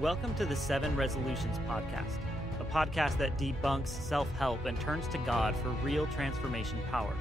Welcome to the Seven Resolutions Podcast, a podcast that debunks self help and turns to God for real transformation power.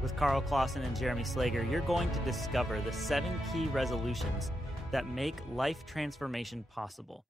With Karl Clausen and Jeremy Slager, you're going to discover the seven key resolutions that make life transformation possible.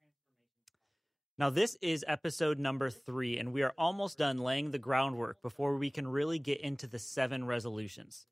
Now, this is episode number three, and we are almost done laying the groundwork before we can really get into the seven resolutions.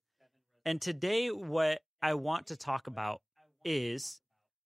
And today, what I want to talk about is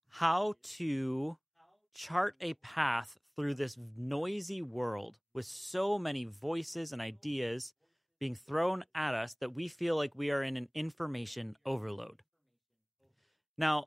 how to chart a path through this noisy world with so many voices and ideas being thrown at us that we feel like we are in an information overload. Now,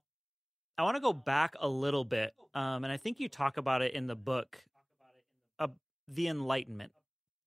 I want to go back a little bit, um, and I think you talk about it in the book, uh, the Enlightenment,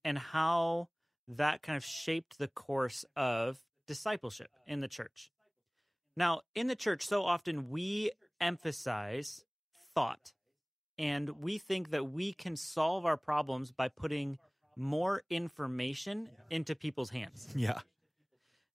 and how that kind of shaped the course of discipleship in the church. Now, in the church, so often we emphasize thought and we think that we can solve our problems by putting more information into people's hands. Yeah.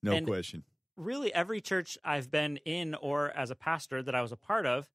No And- question. Really, every church I've been in or as a pastor that I was a part of,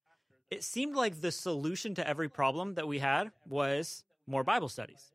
it seemed like the solution to every problem that we had was more Bible studies.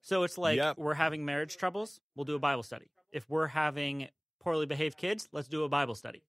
So it's like Yep. we're having marriage troubles, we'll do a Bible study. If we're having poorly behaved kids, let's do a Bible study.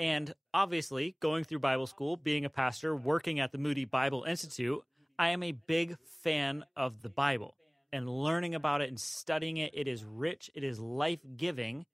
And obviously, going through Bible school, being a pastor, working at the Moody Bible Institute, I am a big fan of the Bible and learning about it and studying it. It is rich, it is life giving.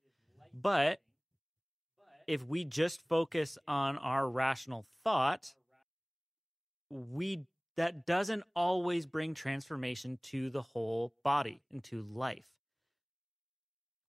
But if we just focus on our rational thought, we that doesn't always bring transformation to the whole body and to life.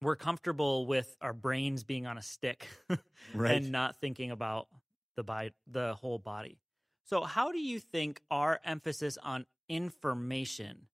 We're comfortable with our brains being on a stick Right. and not thinking about the bi- the whole body. So how do you think our emphasis on information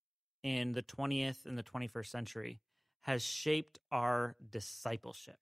in the 20th and the 21st century has shaped our discipleship?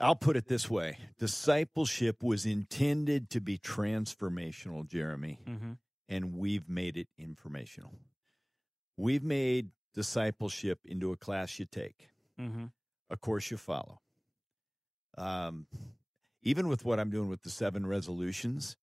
I'll put it this way discipleship was intended to be transformational, Jeremy, Mm-hmm. and we've made it informational. We've made discipleship into a class you take, Mm-hmm. a course you follow. Um, even with what I'm doing with the seven resolutions,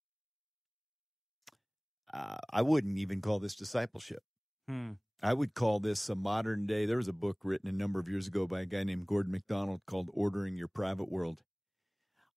uh, I wouldn't even call this discipleship. Hmm. I would call this a modern day. There was a book written a number of years ago by a guy named Gordon MacDonald called Ordering Your Private World.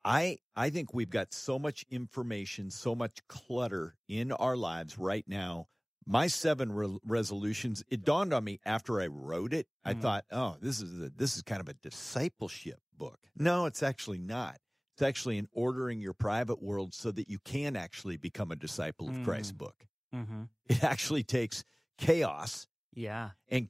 I I think we've got so much information, so much clutter in our lives right now. My seven re- resolutions. It dawned on me after I wrote it. I Mhm. thought, oh, this is a, this is kind of a discipleship book. No, it's actually not. It's actually an ordering your private world so that you can actually become a disciple of Christ Mm. book. Mm-hmm. It actually takes chaos Yeah. and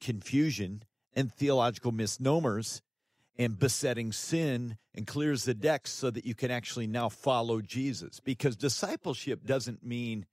confusion and theological misnomers and besetting sin and clears the decks so that you can actually now follow Jesus. Because discipleship doesn't mean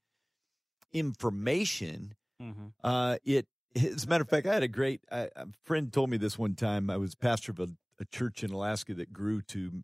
information. Mm-hmm. Uh, it, as a matter of fact, I had a great I, a friend told me this one time. I was pastor of a, a church in Alaska that grew to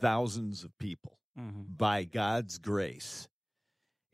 thousands of people Mm-hmm. by God's grace.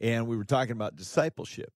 And we were talking about discipleship.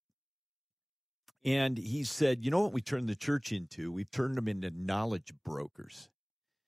And he said, You know what we turned the church into? We've turned them into knowledge brokers.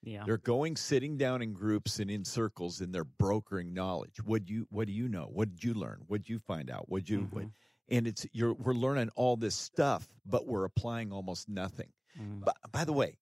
Yeah. They're going sitting down in groups and in circles and they're brokering knowledge. What do you what do you know? What did you learn? What did you find out? What you what, Mhm. And it's you're we're learning all this stuff, but we're applying almost nothing. Mhm. By, by the way,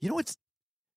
you know what's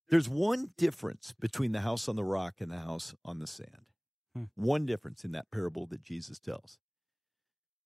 there's one difference between the house on the rock and the house on the sand. Hmm. One difference in that parable that Jesus tells.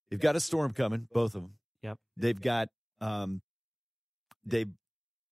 They've got a storm coming, both of them. Yep. They've got um they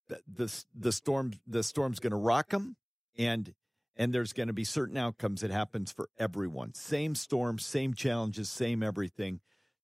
the the, the storm the storm's going to rock them and and there's going to be certain outcomes that happens for everyone. Same storm, same challenges, same everything.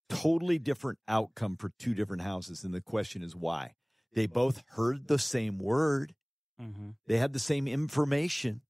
Totally different outcome for two different houses and the question is why? They both heard the same word. Mm-hmm. They had the same information.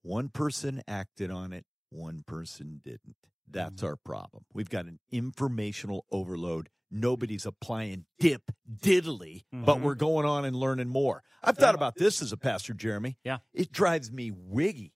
One person acted on it, one person didn't. That's our problem. We've got an informational overload. Nobody's applying dip diddly, but Mhm. we're going on and learning more. I've thought about this as a pastor, Jeremy. Yeah. It drives me wiggy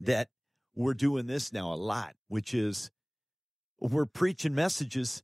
that we're doing this now a lot, which is we're preaching messages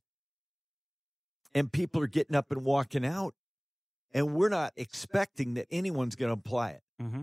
and people are getting up and walking out, and we're not expecting that anyone's going to apply it. Mm-hmm.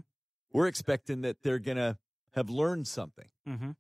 We're expecting that they're going to have learned something. Mm-hmm.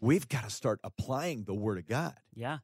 we've got to start applying the Word of God. Yeah.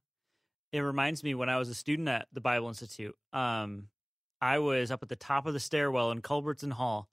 It reminds me when I was a student at the Bible Institute, um, I was up at the top of the stairwell in Culbertson Hall,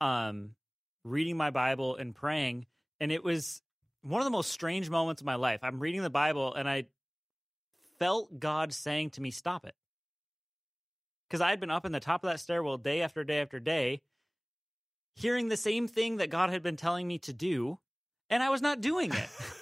um, reading my Bible and praying. And it was one of the most strange moments of my life. I'm reading the Bible and I felt God saying to me, Stop it. Because I had been up in the top of that stairwell day after day after day, hearing the same thing that God had been telling me to do, and I was not doing it.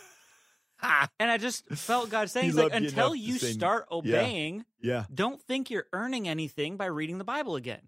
and I just felt God saying, like, until you start obeying, Yeah. don't think you're earning anything by reading the Bible again.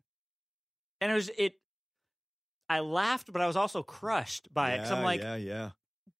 And it was it. I laughed, but I was also crushed by it. 'cause I'm like, yeah, yeah.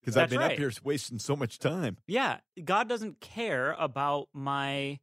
Because I've been right. up here wasting so much time. yeah, God doesn't care about my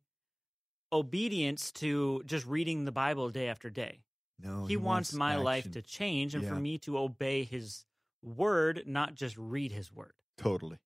obedience to just reading the Bible day after day. No, he, wants, my life to change and for me to obey his word, not just read his word. totally.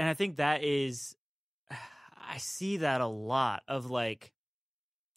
And I think that is, I see that a lot of like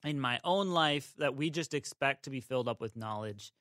in my own life that we just expect to be filled up with knowledge.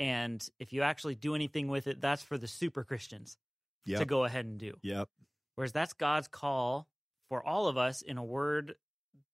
And if you actually do anything with it, that's for the super Christians to go ahead and do. Yep. Whereas that's God's call for all of us in a word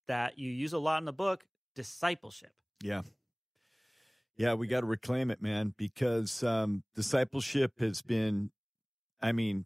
that you use a lot in the book discipleship. Yeah. Yeah, we got to reclaim it, man, because um, discipleship has been, I mean,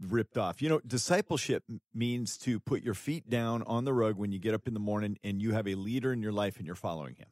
ripped off. You know, discipleship means to put your feet down on the rug when you get up in the morning and you have a leader in your life and you're following him.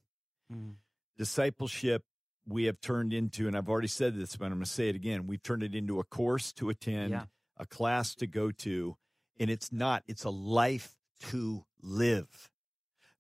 Discipleship, we have turned into, and I've already said this, but I'm going to say it again. We've turned it into a course to attend, Yeah. a class to go to, and it's not, it's a life to live.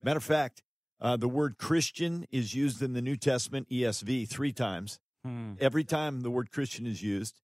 Matter of fact, uh, the word Christian is used in the New Testament ESV three times. Hmm. Every time the word Christian is used,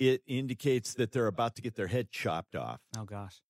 it indicates that they're about to get their head chopped off. Oh, gosh.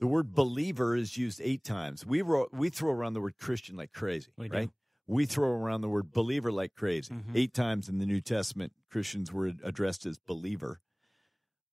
The word believer is used eight times. We wrote, we throw around the word Christian like crazy, We do. right? We throw around the word believer like crazy. Mhm. Eight times in the New Testament, Christians were addressed as believer.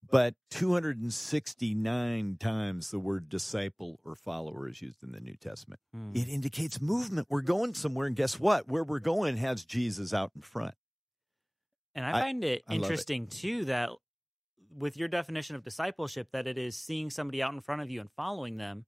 But 269 times the word disciple or follower is used in the New Testament. Hmm. It indicates movement. We're going somewhere. And guess what? Where we're going has Jesus out in front. And I I- find it I it. interesting too that with your definition of discipleship, that it is seeing somebody out in front of you and following them.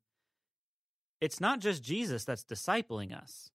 It's not just Jesus that's discipling us.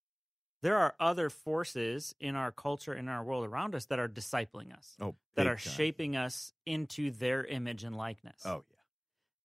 There are other forces in our culture, in our world around us that are discipling us, Oh, that are time. shaping us into their image and likeness. Oh, yeah.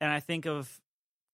And I think of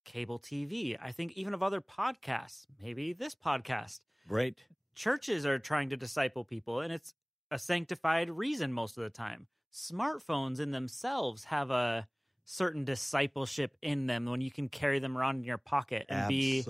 cable TV. I think even of other podcasts, maybe this podcast. Right. churches are trying to disciple people and it's a sanctified reason most of the time smartphones in themselves have a certain discipleship in them when you can carry them around in your pocket and be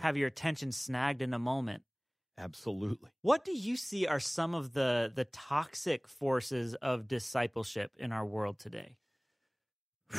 have your attention snagged in a moment Absolutely. what do you see are some of the the toxic forces of discipleship in our world today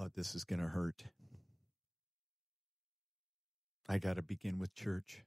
Oh, this is going to hurt. I got to begin with church.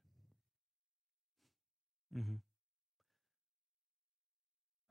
mm-hmm.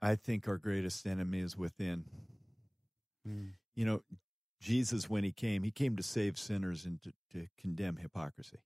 I think our greatest enemy is within. You know, Jesus, when he came, he came to save sinners and to, to condemn hypocrisy.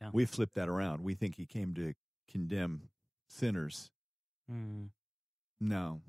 Yeah. We flip that around. We think he came to condemn sinners. Mm. No.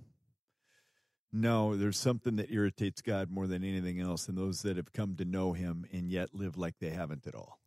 No, there's something that irritates God more than anything else, and those that have come to know him and yet live like they haven't at all.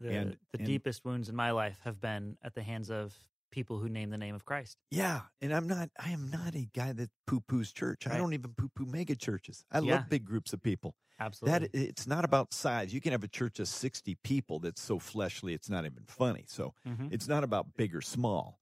The, And- the and- deepest wounds in my life have been at the hands of people who name the name of christ Yeah, and I'm not. I am not a guy that poo poos church. I don't even poo poo mega churches. I Yeah. love big groups of people. absolutely That it's not about size. You can have a church of 60 people that's so fleshly it's not even funny. So Mhm. it's not about big or small.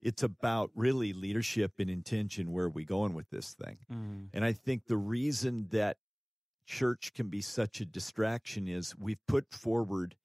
It's about really leadership and intention. Where are we going with this thing? Mm. And I think the reason that church can be such a distraction is we've put forward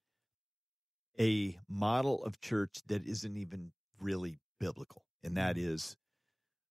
a model of church that isn't even really biblical. And that is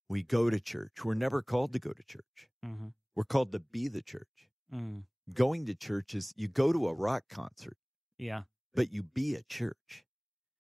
we go to church. We're never called to go to church. Mhm. We're called to be the church. Mm. Going to church is you go to a rock concert, yeah but you be a church.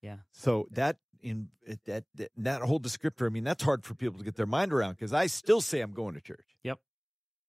Yeah. So that in that that, that whole descriptor, I mean, that's hard for people to get their mind around because I still say I'm going to church. Yep.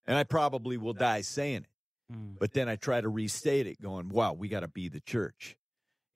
And I probably will die saying it. Mm. But then I try to restate it, going, wow, we got to be the church.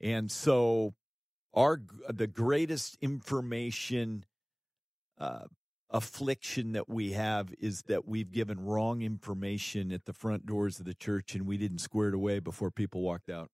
And so our the greatest information uh, affliction that we have is that we've given wrong information at the front doors of the church and we didn't square it away before people walked out.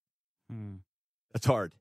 Hmm. That's hard.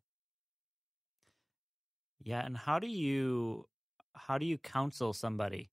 Yeah, and how do you how do you counsel somebody?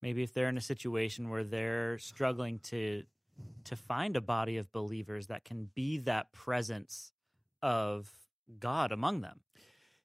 Maybe if they're in a situation where they're struggling to to find a body of believers that can be that presence of God among them.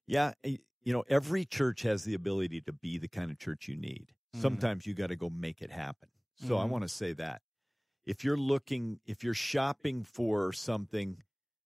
Yeah, you know, every church has the ability to be the kind of church you need. Mhm. Sometimes you got to go make it happen. So I Mhm. want to say that. If you're looking, if you're shopping for something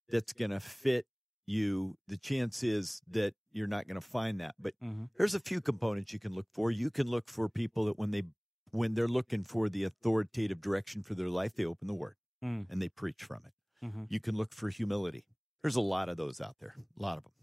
that's going to fit you, the chance is that you're not going to find that. But Mm-hmm. there's a few components you can look for. You can look for people that when they when they're looking for the authoritative direction for their life, they open the word Mm. and they preach from it. Mm-hmm. You can look for humility. There's a lot of those out there, a lot of them.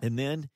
And then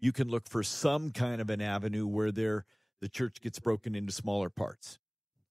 you can look for some kind of an avenue where there the church gets broken into smaller parts.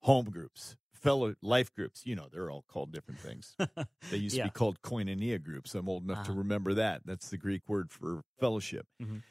Home groups, fellow life groups, you know, they're all called different things. They used Yeah. to be called koinonia groups. I'm old enough to Uh-huh. remember that. That's the Greek word for fellowship. Mhm.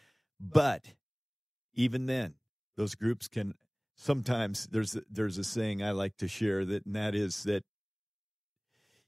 But even then, those groups can sometimes there's there's a saying I like to share that and that is that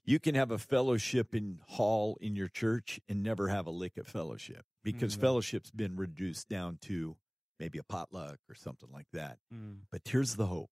you can have a fellowship in hall in your church and never have a lick of fellowship because Mhm. fellowship's been reduced down to maybe a potluck or something like that. Mm. But here's the hope.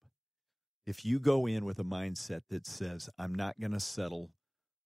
If you go in with a mindset that says, I'm not going to settle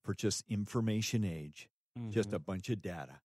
for just information age, just Mhm. a bunch of data,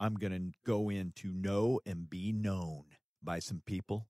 I'm going to go in to know and be known by some people,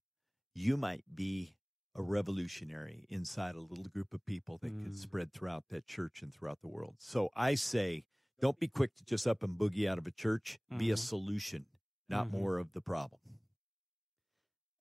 you might be a revolutionary inside a little group of people that could Mm. spread throughout that church and throughout the world. So I say, don't be quick to just up and boogie out of a church. Be a Mhm. solution, not Mhm. more of the problem.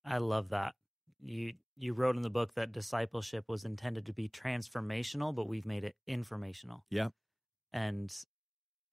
I love that. You you wrote in the book that discipleship was intended to be transformational, but we've made it informational. Yeah. And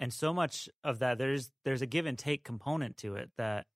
and so much of that there's there's a give and take component to it that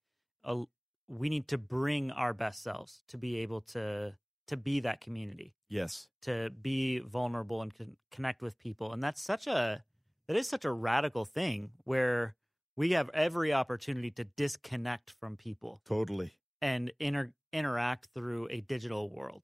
uh, we need to bring our best selves to be able to to be that community, Yes. to be vulnerable and con- connect with people. And that's such a that is such a radical thing where we have every opportunity to disconnect from people Totally. and inter- interact through a digital world.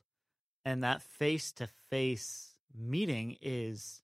And that face to face meeting is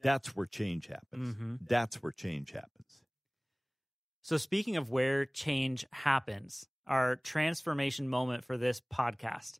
That's where change happens. Mhm. That's where change happens. so. Speaking of where change happens, our transformation moment for this podcast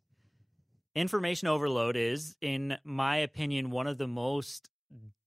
information overload is, in my opinion, one of the most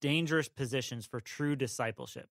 dangerous positions for true discipleship.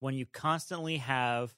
When you constantly have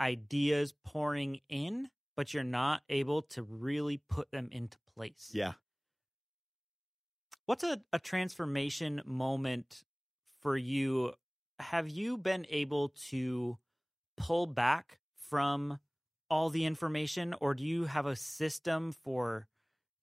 ideas pouring in, but you're not able to really put them into place. Yeah. What's a, a transformation moment for you? Have you been able to pull back from all the information, or do you have a system for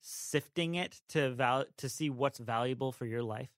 sifting it to val- to see what's valuable for your life?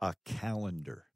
A calendar.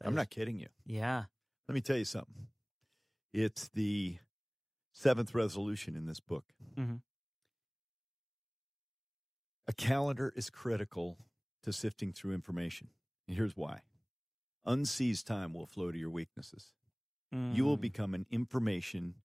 That I'm is- not kidding you. Yeah. Let me tell you something. It's the seventh resolution in this book. Mhm. A calendar is critical to sifting through information. And here's why unseized time will flow to your weaknesses. You will Mm. become an information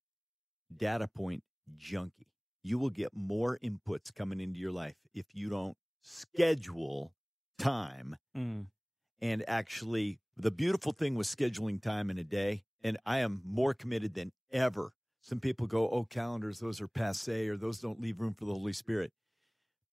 data point junkie. You will get more inputs coming into your life if you don't schedule time Mm. and actually the beautiful thing with scheduling time in a day and i am more committed than ever some people go oh calendars those are passe or those don't leave room for the holy spirit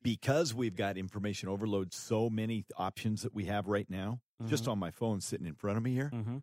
because we've got information overload so many options that we have right now just Mhm. on my phone sitting in front of me here Mhm.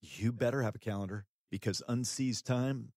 you better have a calendar because unseized time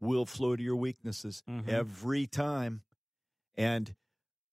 will flow to your weaknesses Mhm. every time. And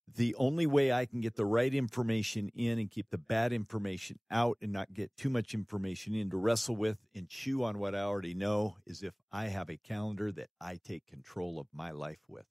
the only way I can get the right information in and keep the bad information out and not get too much information in to wrestle with and chew on what I already know is if I have a calendar that I take control of my life with.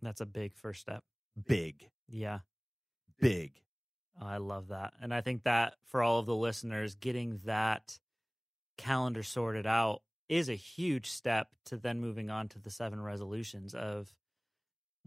That's a big first step. Big, Yeah. big. Oh, I love that. And I think that for all of the listeners, getting that calendar sorted out is a huge step to then moving on to the seven resolutions of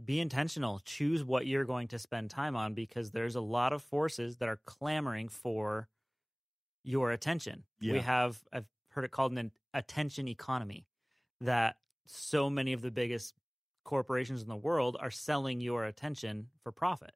be intentional, choose what you're going to spend time on because there's a lot of forces that are clamoring for your attention. We have I've heard it called an attention economy. That so many of the biggest corporations in the world are selling your attention for profit.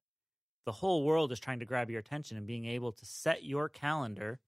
The whole world is trying to grab your attention and being able to set your calendar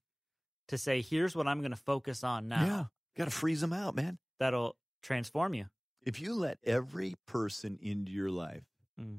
to say, here's what I'm going to focus on now. Yeah. Got to freeze them out, man. That'll transform you. If you let every person into your life, Mm.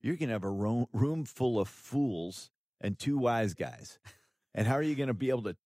you're going to have a room, room full of fools and two wise guys. and how are you going to be able to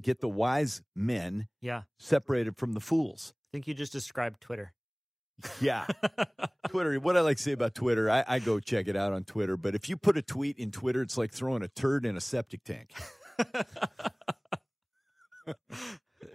get the wise men Yeah. separated from the fools? I think you just described Twitter. Yeah. Twitter, what I like to say about Twitter, I, I go check it out on Twitter. But if you put a tweet in Twitter, it's like throwing a turd in a septic tank.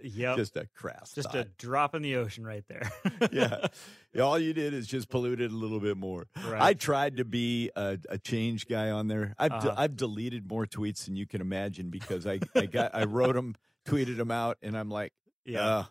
yep. Just a crass. Just a drop in the ocean right there. yeah. All you did is just polluted a little bit more. Right. I tried to be a, a change guy on there. I've Uh-huh. I've deleted more tweets than you can imagine because I I got I wrote them, tweeted them out, and I'm like, yeah. uh,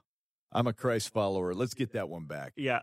I'm a Christ follower. Let's get that one back. Yeah.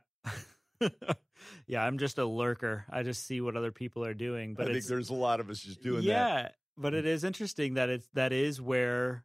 yeah, I'm just a lurker. I just see what other people are doing. But I think there's a lot of us just doing yeah, that. Yeah, but it is interesting that it's that is where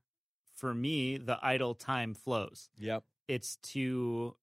for me the idle time flows. Yep. It's to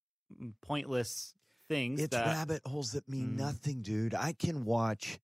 mm, pointless things It's that rabbit holes that mean Mm. nothing, dude. I can watch.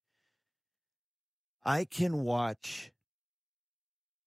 I can watch.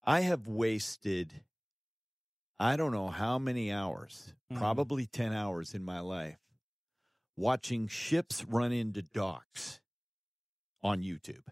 I have wasted. I don't know how many hours, Mhm. probably 10 hours in my life, watching ships run into docks on YouTube.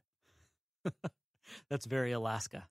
that's very Alaska.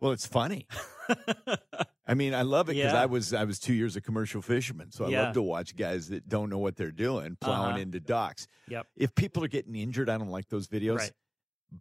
Well, it's funny. I mean, I love it because Yeah. I was I was two years a commercial fisherman, so I Yeah. love to watch guys that don't know what they're doing plowing Uh-huh. into docks. Yep. If people are getting injured, I don't like those videos. Right.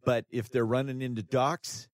But if they're running into docks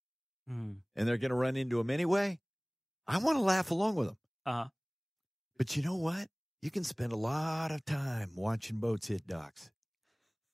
Mm. and they're going to run into them anyway, I want to laugh along with them. Uh-huh. But you know what? You can spend a lot of time watching boats hit docks,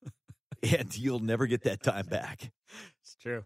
and you'll never get that time back. It's true.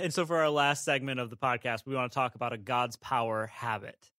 And so, for our last segment of the podcast, we want to talk about a God's power habit.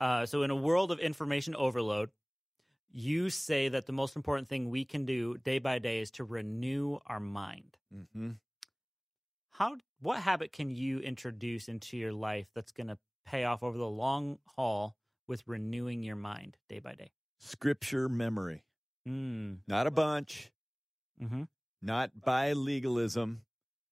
Uh, so, in a world of information overload, you say that the most important thing we can do day by day is to renew our mind. Mm-hmm. How? What habit can you introduce into your life that's going to pay off over the long haul with renewing your mind day by day? Scripture memory, Mm. not a bunch, hmm not by legalism.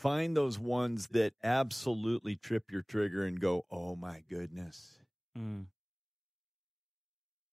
Find those ones that absolutely trip your trigger and go, "Oh my goodness." Mm.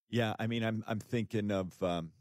Yeah, I mean, I'm I'm thinking of um,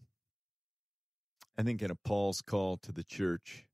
I'm thinking of Paul's call to the church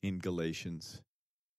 in Galatians.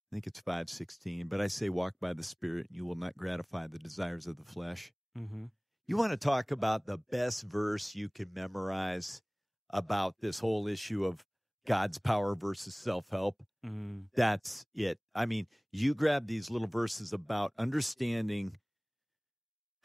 I think it's five sixteen. But I say, walk by the Spirit, and you will not gratify the desires of the flesh. hmm You want to talk about the best verse you can memorize about this whole issue of God's power versus self help? Mm. That's it. I mean, you grab these little verses about understanding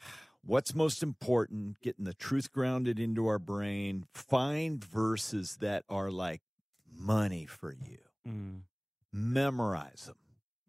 what's most important, getting the truth grounded into our brain, find verses that are like money for you, Mm. memorize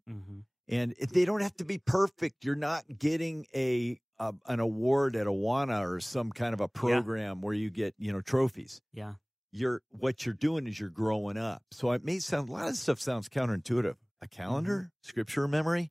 them. hmm And if they don't have to be perfect, you're not getting a, a an award at Awana or some kind of a program where you get, you know, trophies. Yeah. You're what you're doing is you're growing up. So it may sound a lot of stuff sounds counterintuitive. A calendar, scripture memory.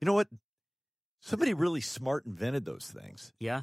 You know what? Somebody really smart invented those things, Yeah.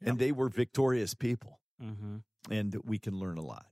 and they were victorious people, hmm and we can learn a lot.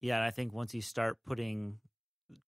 Yeah, and I think once you start putting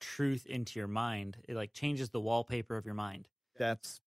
truth into your mind, it like changes the wallpaper of your mind. That's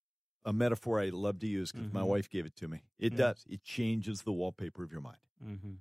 a metaphor I love to use because my Mhm. wife gave it to me. It Mm. does. It changes the wallpaper of your mind. Mm-hmm.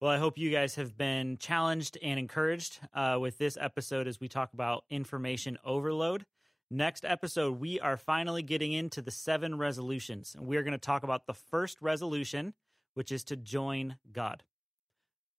Well, I hope you guys have been challenged and encouraged uh, with this episode as we talk about information overload. Next episode, we are finally getting into the seven resolutions, and we are going to talk about the first resolution, which is to join God.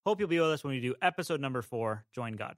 Hope you'll be with us when we do episode number four Join God.